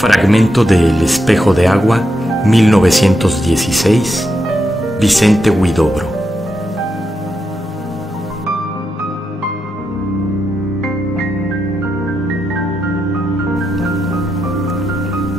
Fragmento de espejo de agua, 1916, Vicente Huidobro.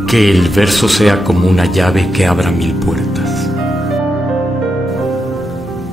Que el verso sea como una llave que abra mil puertas.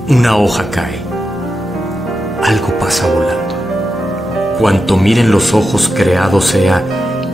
Una hoja cae, algo pasa volando. Cuanto miren los ojos creados sea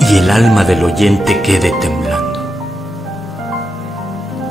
y el alma del oyente quede temblando.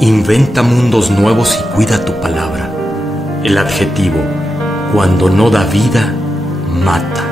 Inventa mundos nuevos y cuida tu palabra. El adjetivo, cuando no da vida, mata.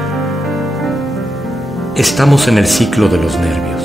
Estamos en el ciclo de los nervios.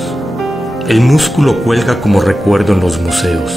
El músculo cuelga como recuerdo en los museos,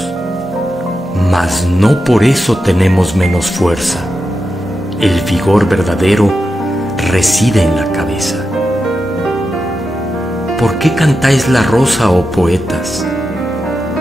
mas no por eso tenemos menos fuerza. El vigor verdadero reside en la cabeza. ¿Por qué cantáis la rosa, oh poetas?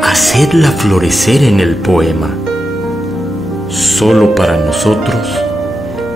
Hacedla florecer en el poema. Solo para nosotros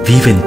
viven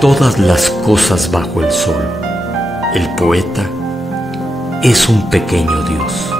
todas las cosas bajo el sol. El poeta es un pequeño Dios.